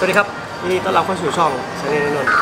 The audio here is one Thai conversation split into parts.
สวัสดีครับยินดีต้อนรับเข้าสู่ช่องชาแนลนนท์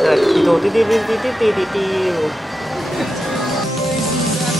เกิดอีโตติติติติติติติติ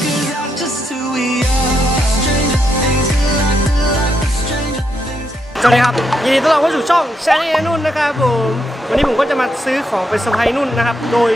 Cause that's just who we are. Stranger things collide, collide, stranger things. สวัสดีครับยินดีต้อนรับเข้าสู่ช่องชาแนลนุ่นนะครับผมวันนี้ผมก็จะมาซื้อของเป็นเซอร์ไพรส์นุ่นนะครับ โดย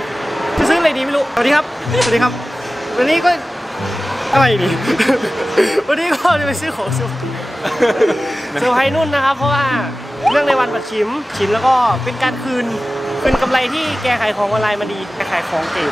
จะซื้ออะไรดีไม่รู้สวัสดีครับสวัสดีครับ วันนี้ก็ อะไรนี่ วันนี้ก็จะไปซื้อของเซอร์ไพรส์เซอร์ไพรส์นุ่นนะครับ เพราะว่าเรื่องในวันปัดชิมชิมแล้วก็เป็นการคืนคืนกำไรที่แกขายของออนไลน์มาดีแกขายของเก่ง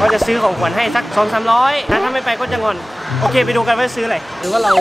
ก็จะซื้อของขวัญให้สักสองสามร้อยถ้าไม่ไปก็จะงอน โอเคไปดูกันว่าจะซื้ออะไร หรือว่าเรา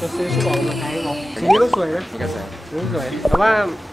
จะซื้อชุดออกกำลังกายให้น้องสีนี้ก็สวยนะนี่ก็สวยนี่สวย แต่ว่า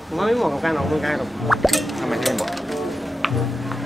ผมว่าไม่เหมาะกับการออกกำลังกายหรอกทำไมถึงไม่บอก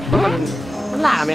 เพราะมันมันหลาไหม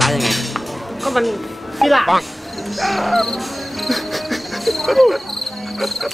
ร้านยังไง ก็มัน พี่หลา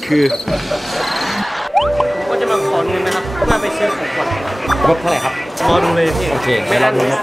คือผมก็จะมาขอเงินนะครับเพื่อไปซื้อของขวัญงบเท่าไหร่ครับรอดูเลยพี่โอเคไม่เดี๋ยวได้รอดูนะ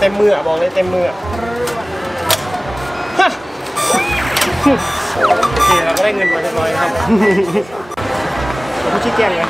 เต็มมืออะบอกเลยเต็มมืออะฮะโอเคเราก็ได้เงินมาเรียบร้อยครับเราผู้ชี้แจงไง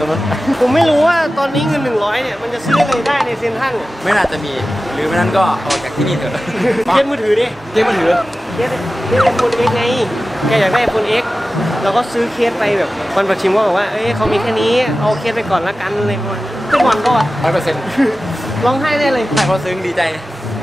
ตรงนู้น ผมไม่รู้ว่าตอนนี้เงิน 100 เนี่ย มันจะซื้ออะไรได้ในเซ็นทรัลเนี่ยไม่น่าจะมี หรือไม่นั้นก็ออกจากที่นี่เถอะเคสมือถือดิเคสมือถือ เคสเคส iPhone X ไง แกอยากได้ iPhone X เราก็ซื้อเคสไปแบบวันปัจฉิมก็บอกว่า เอ้ยเขามีแค่นี้ เอาเคสไปก่อนละกันอะไรประมาณนี้ทุกวันก็ร้อยเปอร์เซ็นต์ร้องไห้ได้เลย ใช่เพราะซึ้งดีใจ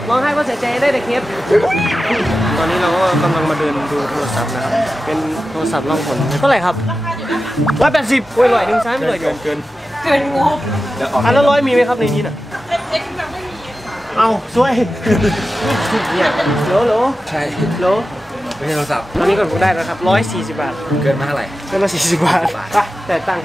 ร้องไห้เพราะเสียใจได้แต่เคสตอนนี้เราก็กำลังมาเดินดูโทรศัพท์นะครับ เป็นโทรศัพท์ล่องหนเท่าไหร่ครับร้ อยแปดสิบโอ้ยร้อยหนึ่งใช่ไหมเกิร้อนยเดีเกิยวนเกินเกินงบเดี๋ยวออกอันละร้อยมีไหมครับในนี้น่ะเอาสวยเนี่ยโหลโหลใช่โหลไม่ใช่โทรศัพท์ตอนนี้ก็ผมได้แล้วครับร้อยสี่สิบบาท เกินมาเท่าไหร่ได้มาสี่สิบบาทไปแต่ายตังค์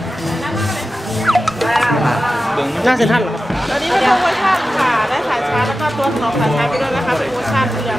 เบิ้งหน้าเซ็นทรัลเหรอครับตอนนี้เป็นโปรโมชั่นค่ะ ได้สายชาร์จแล้วก็ตัวสองสายชาร์จไปด้วยนะคะเป็นโปรโมชั่นเหลือ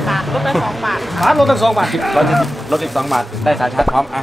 138บาทลดไป2บาทบาทลดตั้งสองบาทลดลดอีกสองบาท ได้สายชาร์จพร้อมอะ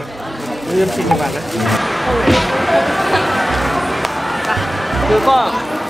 ลืมสี่สิบบาทนะคือก็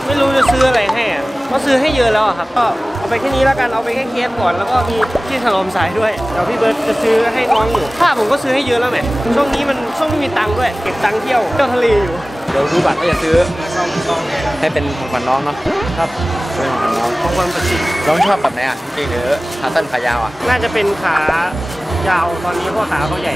ไม่รู้จะซื้ออะไรให้อะก็ซื้อให้เยอะแล้วอะครับ ก็เอาไปแค่นี้แล้วกัน เอาไปแค่เคสก่อน แล้วก็มีที่ถล่มสายด้วย เดี๋ยวพี่เบิร์ตจะซื้อให้น้องอยู่ ถ้าผมก็ซื้อให้เยอะแล้วแหมช่วงนี้มันช่วงไม่มีตังค์ด้วย เก็บตังค์เที่ยวเที่ยวทะเลอยู่ ดี๋ยวดูบัตรก็จะซื้อให้เป็นของขวัญน้องเนาะครับเป็นของขวัญน้องของความประสิทธิ์น้องชอบแบบไหนอะจริงหรือขาสั้นขายาวอะน่าจะเป็นขายาวตอนนี้เพราะขาเขาใหญ่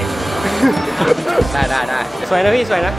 ได้ได้ได้สวยนะพี่สวยนะ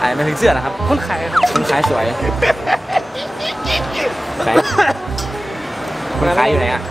ขายไม่ถึงเสื้อนะครับคนขายครับคนขายสวยไหนคนขายอยู่ไหนอะ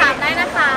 ถามได้นะคะ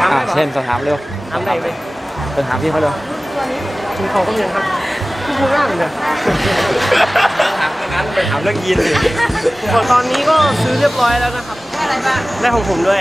ถามอะได้ปะเช่นสอบถามเร็วถามได้ไหมไปถามพี่เขาเร็วถึงเขาก็ยังครับ พี่พูดร่างเนี่ยถามเรื่องนั้นไปถามเรื่องยีนสิผมตอนนี้ก็ซื้อเรียบร้อยแล้วนะครับได้อะไรบ้างได้ของผมด้วย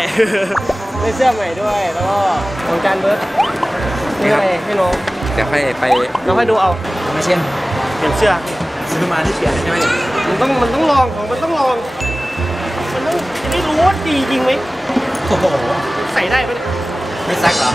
ได้เสื้อใหม่ด้วยแล้วก็ของจานเบิร์ดนี่อะไรให้น้องเดี๋ยวค่อยไปเราค่อยดูเอาไม่เช่นเปลี่ยนเสื้อซื้อมาที่เปลี่ยนใช่ไหมมันต้องมันต้องลองของมันต้องลองมันต้องจะได้รู้ว่าดีจริงไหมโอ้โหใส่ได้ไหมเนี่ยไม่ซักเหรอ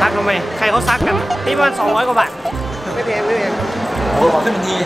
ซักทำไมใครเขาซักกันนี่ประมาณ200กว่าบาท ไม่แพงไม่แพงโอ้โหขึ้นที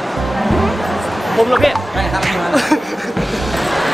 ผมเหรอพี่ไม่ครับพี่มัน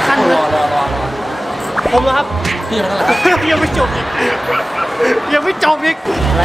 ขั้นรอรอรอผมเหรอครับพี่มันเท่าไหร่ครับยังไม่จบอีกยังไม่จบอีกอะไร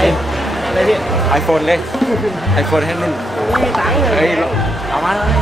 อะไรพี่ไอโฟนเลยไอโฟนให้นุ่นไม่มีตังค์เลยเอามาเลย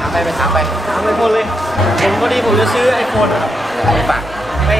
ถามไปไปถามไปถามไอโฟนเลยผมพอดีผมจะซื้อไอโฟนนะครับไม่ปากไป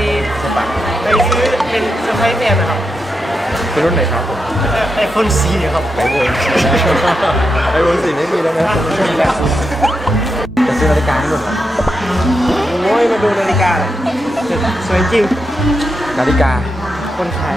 ไปากไปซื้อเป็นเซอร์ไพรส์แฟนนะครับเป็นรุ่นไหนครับผม ไอโฟนสีครับไอโฟนไอโฟนสี่ไม่มีแล้วนะไม่มีแล้วจะซื้อนาฬิกาให้นุ่นเหรอโอ้ยมาดูนาฬิกาเลยสวยจริง นาฬิกา คนขาย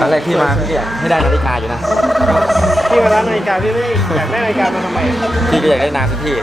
ตอนแรกพี่มาพี่อยากให้ได้นาฬิกาอยู่นะ พี่มาร้านนาฬิกาพี่ไม่ได้อยากได้นาฬิกามาทำไม พี่ก็อยากได้นานสักที่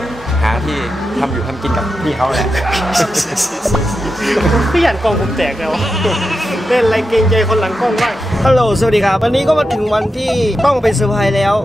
หาที่ทำอยู่ทำกินกับพี่เขาแหละพี่หยันกล้องผมแตกแล้วเล่นอะไรเกรงใจคนหลังกล้องบ้างฮัลโหลสวัสดีครับ วันนี้ก็มาถึงวันที่ต้องไปเซอร์ไพรส์แล้ว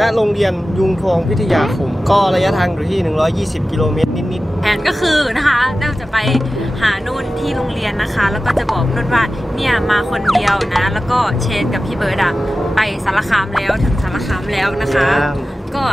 ณโรงเรียนยุงทองพิทยาคม ก็ระยะทางอยู่ที่ 120 กิโลเมตรนิดแผนก็คือนะคะเราจะไปหานุ่นที่โรงเรียนนะคะ แล้วก็จะบอกนุ่นว่าเนี่ยมาคนเดียวนะ แล้วก็เชนกับพี่เบิร์ดอะไปสารคามแล้วถึงสารคามแล้วนะคะ ก็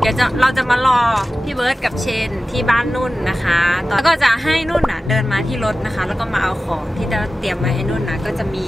เดี๋ยวจะเราจะมารอพี่เบิร์ดกับเชนที่บ้านนุ่นนะคะตอนแล้วก็จะให้นุ่นน่ะเดินมาที่รถนะคะ แล้วก็มาเอาของที่เราเตรียมไว้ให้นุ่นนะก็จะมี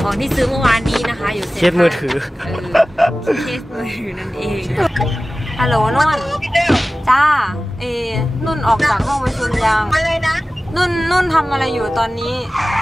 ของที่ซื้อเมื่อวานนี้นะคะ อยู่ซ็นเคสมือถือเออเคสมือถือนั่นเองฮัลโหลนุ่นจ้าเอนุ่นออกจากห้องประชุมยังอะไรนะนุ่นนุ่นทำอะไรอยู่ตอนนี้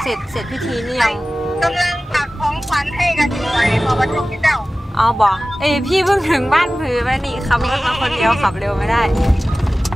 เสร็จเสร็จพิธีนี่ยังกำลังตักของขวัญให้กันอยู่เลยพอประชุมที่เจ้า เอาบอกเอยพี่เพิ่งถึงบ้านผือไปนี่ขับรถมาคนเดียวขับเร็วไม่ได้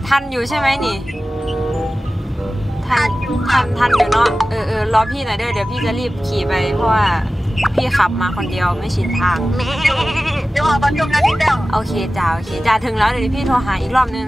ทันอยู่ใช่ไหมนี่ ทันทันทันอยู่เนาะเออเออรอพี่หน่อยเด้อเดี๋ยวพี่จะรีบขี่ไปเพราะว่าพี่ขับมาคนเดียวไม่ชินทางเดี๋ยวพอประชุมนะที่เจ้าโอเคจ้าโอเคจ้าถึงแล้วเดี๋ยวพี่โทรหาอีกรอบนึง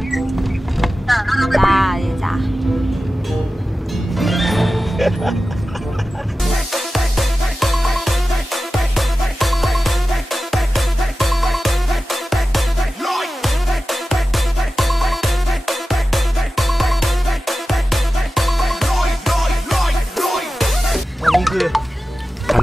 จ้ะจ้าเดี๋ยวจ้า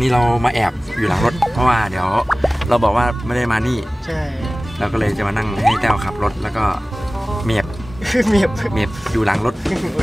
นนี้เรามาแอบอยู่หลังรถ เพราะว่าเดี๋ยวเราบอกว่าไม่ได้มานี่ ใช่เราก็เลยจะมานั่งให้แต้วขับรถแล้วก็เมียบเมียบเมียบอยู่หลังรถ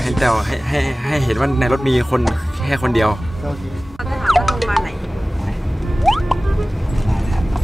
ให้แต้วให้ให้ให้เห็นว่าในรถมีคนแค่คนเดียวโอเคเราจะถามว่าโรงพยาบาลไหน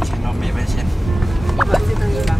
เช่นเราเมียบไม่เช่นพี่เบิร์ดซื้อตรงนี้ปะ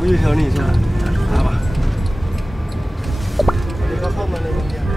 กูอยู่แถวนี้ใช่ไหมครับเดี๋ยวก็เข้ามาในโรงเรียน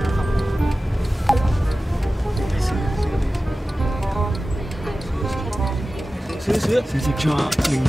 ซื้อซื้อซื้อสิบชอหนึ่ง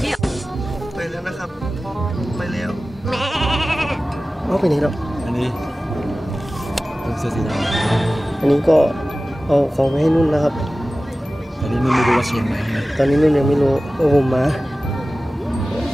ไปแล้วนะครับ ไปแล้วเอาไปไหนแล้วอันนี้เป็นเสื้อสีดอันนี้ก็เอาของไปให้นุ่นนะครับำตอนนี้ไม่รู้ว่าเชนไหมตอนนี้นุ่นยังไม่รู้โอ้โหมา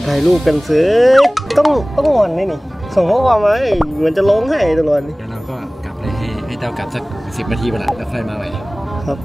ถ่ายรูปกันเสือต้องต้องงอนนี่นี่ส่งข้อความมาให้เหมือนจะร้องไห้ตลอดนี่เดี๋ยวเราก็กลับเลยให้ให้แต้วกลับสักสิบนาทีเวลาแล้วค่อยมาใหม่ครับ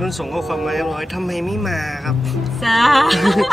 นุ่นส่งข้อความมาเรียบร้อยทำไมไม่มาครับ จ้า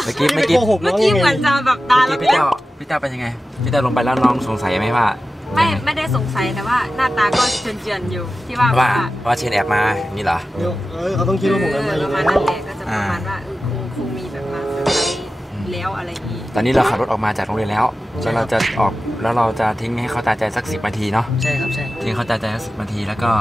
เมื่อกี้ไม่เมื่อกี้โกหกเมื่อน้องกี้ยังเหมืไงอนจะแบบตาเมื่อเรากี้พี่แต้วพี่แต้วเป็นยังไงพี่แต้วลงไปแล้วน้องสงสัยไหมว่าไม่ไม่ได้สงสัยแต่ว่าหน้าตาก็เจือนๆอยู่ที่ว่าว่าว่าเชนแอบมานี่เหรอ เดี๋ยวเออเขาต้องคิดว่าผมแอบมาเอออยู่ประมาณแล้นั้นวแหละก็จะประมาณว่าเออคงคงมีแบบมาเซอร์ไพรส์แล้วอะไรอย่างนี้ ตอนนี้เราขับรถออกมาจากโรงเรียนแล้วแล้วเราจะออกแล้วเราจะทิ้งให้เขาตายใจสักสิบนาทีเนาะใช่ครับใช่ทิ้งเขาตายใจสักสิบนาทีแล้วก็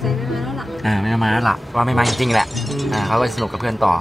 ใจไม่มาแล้วล่ะอ่าไม่มาแล้วล่ะว่าไม่มาจริงๆแหละอ่าเขาก็สนุกกับเพื่อนต่อ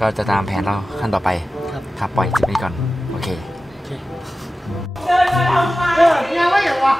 ก็จะตามแผนเราขั้นต่อไปครับครับปล่อยคลิปนี้ก่อนโอเคเออยังไม่อย่างวะ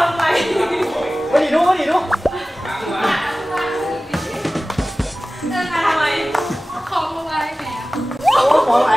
ทำไมมาดิดูมาดิดูเดินมาทำไมของไหล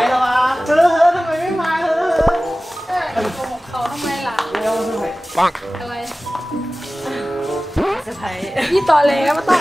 แล้ววะเธอเธอทำไมไม่มาเธอเธอเขาทำไมล่ะเร็วเธอไปอะไร เซอร์ไพรส์พี่ต่อแล้วมาต่อ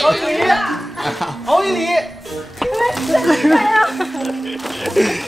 เอาอีหลีเอาอีหลี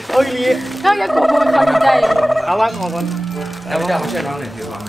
เอาอีหลีถ้าอยากโกรธมันเขาใจเอาวางของก่อนแล้วพี่เจ้าช่วยน้องหน่อยถือวาง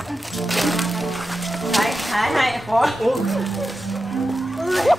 หายหายหายขอโอ้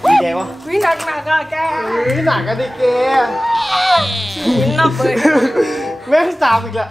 ดีใจวะวิ่งหนักหนักอะแกเฮ้ยหนักกันดิเกยิ้มนอกเปิดแม่งสามอีกละ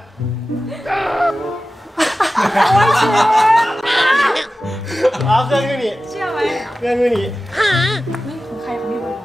เอาเครื่องอยู่นี่เชื่อไหมเครื่องอยู่นี่นี่ของใครของพี่บอล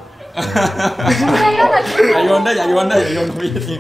อย่าโยนได้อย่าโยนได้อย่าโยนคุยที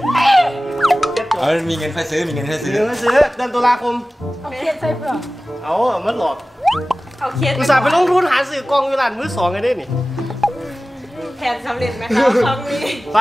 เออมีเงินค่อยซื้อมีเงินค่อยซื้อเดี๋ยวมาซื้อเดือนตุลาคมเอาเคสใส่เปลือกเอาเอามันหลอกเอาเคสอุตส่าห์ไปลงทุนหาสื่อกองอยู่ร้านมือสองไงได้นี่แผนสำเร็จไหมคะครั้งนี้ไป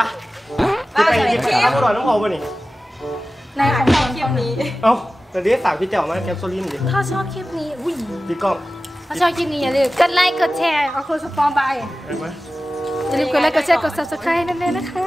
ไปไปกินข้าวก่อนน้องพอป่ะนี่ในของเข้าคนคลิปนี้เอ้า แต่เดี๋ยวฝากพี่เจ้ามาแคปซูลินดิถ้าชอบคลิปนี้อุ้ยพี่ก้องถ้าชอบคลิปนี้อย่าลืมกดไลค์กดแชร์เอาคนสปอนไปได้ไหมอย่าลืมกดไลค์กดแชร์กด subscribe นั่นเลยนะคะ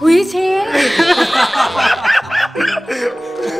หุยเชน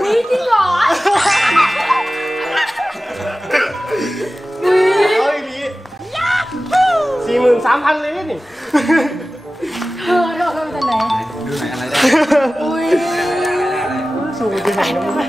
หุยจริงเหรอหุยเอาอีกทีสี่หมื่นสามพันเลยนี่เธอเธอเธอมาจากไหนดูไหนอะไรได้อุ้ย สูงจะไหนนะมึง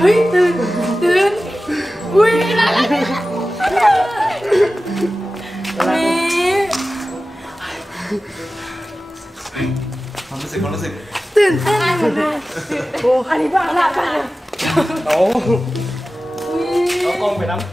เฮ้ยตื่นตื่นอุ้ยน่ารักนี่ความรู้สึกความรู้สึกตื่นเต้นเลยโอ้อันนี้บ้าละกันเอาอุ้ยเอากล้องไปน้ำ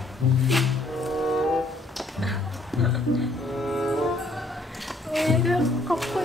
ขอบคุณ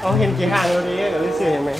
เอาเห็นกี่ห่างวันนี้กับเสื้อยังไหม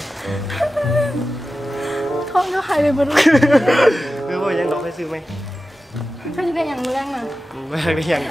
ท้องก็หายไปหมดเลยเออว่ายังดอกไปซื้อไหมถ้าจะได้อย่างเรื่องน่ะไม่ได้ยัง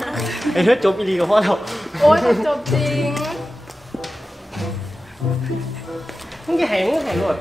ไอ้เธอจบอีลีกับพ่อเราโอ้ยจบจริงมึงจะแหงมึงแหงหมด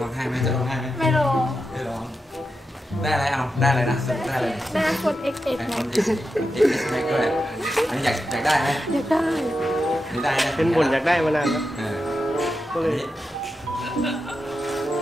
ร้องไห้ไหมจะร้องไห้ไหมไม่รอไม่ร้อง ได้อะไรเอาได้อะไรนะสรุปได้อะไรได้คน XX ไอไหโฟมน X X Max ด้วยอันนี้อยากอยากได้ไหมอยากได้นี่ได้นะเป็นบ่นอยากได้มานานแล้วเออก็เลย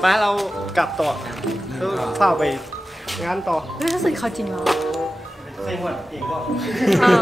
ป้าเรากลับต่อแล้วเฝ้าไปงานต่อเฮ้ยถ้าสื่อเขาจริงเหรอใส่หมวดเองก็อ้าว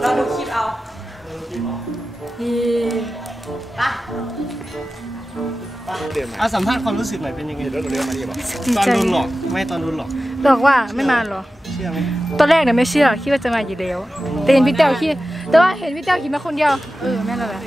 เราดูคลิปเอานี่ เอาสัมภาษณ์ความรู้สึกหน่อยเป็นยังไงรถเรือมาดีป่ะดีตอนใจโดนหลอกไม่ตอนโดนหลอก บอกว่าไม่มาเหรอ เชื่อไหมตอนแรกเนี่ยไม่เชื่อคิดว่าจะมาอยู่แล้วแต่เห็นพี่เต้วคิดแต่ว่าเห็นพี่เต้วขี่มาคนเดียวเออแม่นและแหละ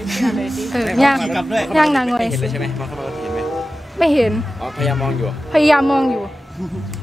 เออย่างกลับด้วย ย่างนางงอยเห็นเลยใช่ไหมมองเข้ามาเห็นไหมไม่เห็นอ๋อพยายามมองอยู่ พยายามมองอยู่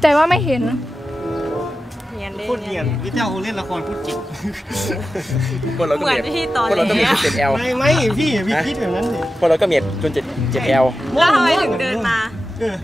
แต่ว่าไม่เห็นเนียนได้ พูดเนียนพี่เจ้าคงเล่นละครพูดจริงคนเราเหก็มือนเมียที่ตอนคนเราก็เมียนี้เจ็ดแอลไม่ไม่พี่พี่คิดแบบนั้นสิคนเราก็เมียจนเจ็ดเจ็ดแอลแล้วทำไมถึงเดินมาเออ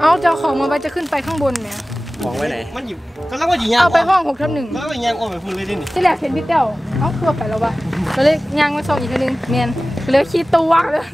เอาเจ้าของมาไว้จะขึ้นไปข้างบนเนี่ยมองไว้ไหน มันอยู่ก็แล้วว่าหยิงยางเอาไปห้องหกทับหนึ่งแล้วไปยางออกไปพูดเลยดินี่ที่แรกเห็นพี่เต้วเอ้าคือว่าไปแล้ววะก็เลยย่างมาส่องอีกทีนึงเมียนก็เลยขี้ตัวเลย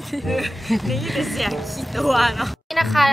นี่เป็นเสียงขี้ตัวเนาะ นะคะ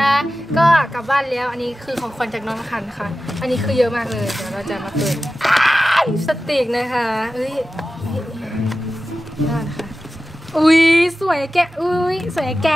ก็กลับบ้านแล้ว อันนี้คือของขวัญจากน้องคันค่ะ อันนี้คือเยอะมากเลย เดี๋ยวเราจะมาเปิดลิปสติกนะคะเอ้ยน่านะคะอุ้ยสวยแกอุ้ยสวยแก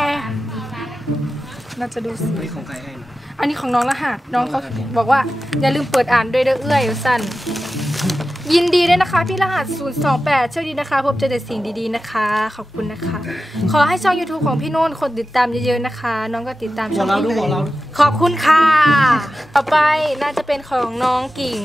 เราจะดูสีนี่ของใครให้อันนี้ของน้องรหัสน้องเขาบอกว่าอย่าลืมเปิดอ่านด้วยเด้อเอื้อยสั้น ยินดีด้วยนะคะ พี่รหัส 028 โชคดีนะคะ พบเจอแต่สิ่งดีๆนะคะ ขอบคุณนะคะ ขอให้ช่อง YouTube ของพี่นุ่นคนติดตามเยอะๆนะคะ น้องก็ติดตามบช่ออกงเราพี่ดูนุ่บอกนเราขอบคุณค่ะ ต่อไปน่าจะเป็นของน้องกิ่ง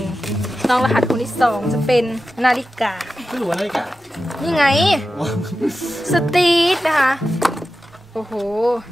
น้องรหัสคนที่สองจะเป็นนาฬิกา ไม่รู้อะไรกันนี่ไง สตรีทนะคะ โอ้โห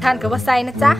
ท่านกับว่าใส่นะจ๊ะ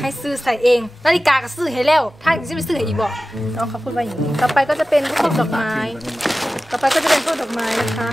ให้ซื้อใส่เอง นาฬิกาก็ซื้อให้แล้ว ท่านจะไปซื้อให้อีกบอกน้องเขาพูดว่าอย่างนี้ ต่อไปก็จะเป็นพวกดอกไม้ ต่อไปก็จะเป็นพวกดอกไม้นะคะ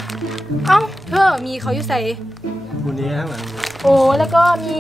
เอ้า เธอมีเขาอยู่ใส่บุญนี้ข้างหลังโอ้ แล้วก็มี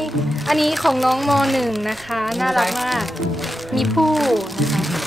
อันนี้ของน้องมหนึ่งนะคะ น่ารักมาก มีผู้นะคะ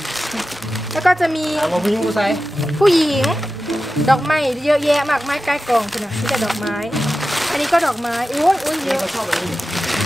แล้วก็จะมีถามว่าพี่ยิงกูใส่ผู้หญิง ดอกไม้เยอะแยะมากมายใกล้กองคุณนะที่แต่ดอกไม้ อันนี้ก็ดอกไม้อุ้ยอุ้ยเยอะ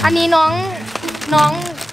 อันนี้น้องน้อง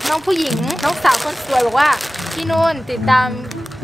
น้องผู้หญิง น้องสาวคนสวยบอกว่าพี่นุ่นติดตาม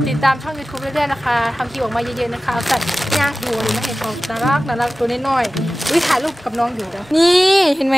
ติดตามช่อง YouTube เรื่อยๆนะคะทำคลิปออกมาเยอะๆนะคะเอาสัตว์ย่างหัวหรือไม่เห็นออกน่ารักน่ารักตัวน้อยๆอุ้ยถ่ายรูปกับน้องอยู่แล้วนี่เห็นไหม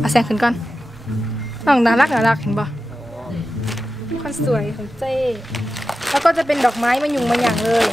เอาแสงขึ้นก่อนน้องน่ารักน่ารักเห็นปะคนสวยของเจ้แล้วก็จะเป็นดอกไม้มายุงมาอย่างเลย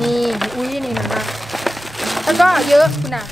นี่ อุ้ยนี่น่ารักแล้วก็เยอะคุณอะ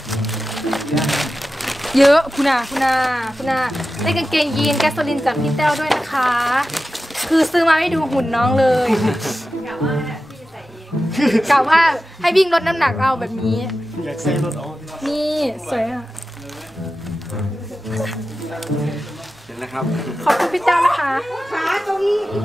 เยอะคุณอาคุณอาคุณอาได้กางเกงยีนแกสโซลินจากพี่แต้วด้วยนะคะ คือซื้อมาให้ดูหุ่นน้องเลยกะว่าให้วิ่งลดน้ำหนักเอาแบบนี้ อยากใส่รถเอานี่สวยอะเห็นนะครับ ขอบคุณพี่แต้วนะคะ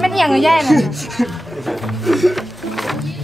มันเอียงหรือแย่งอะ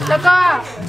แล้วก็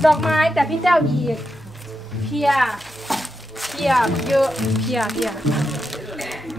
ดอกไม้แต่พี่แต้วอีกเพียเพียเยอะเพียเพีย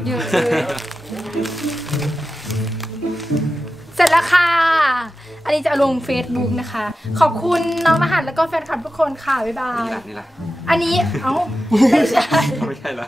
เยอะเลยเสร็จแล้วค่ะ อันนี้จะเอาลง Facebook นะคะ ขอบคุณน้องรหัสแล้วก็แฟนคลับทุกคนค่ะ บ๊ายบาย นี่ล่ะนี่ล่ะอันนี้ เอ้า ไม่ใช่ ไม่ใช่ละ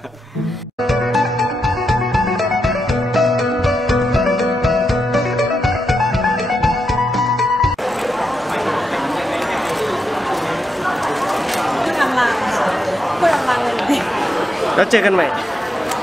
แล้วเจอกันใหม่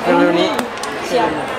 เร็วๆนี้ เชียร์